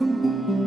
Música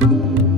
thank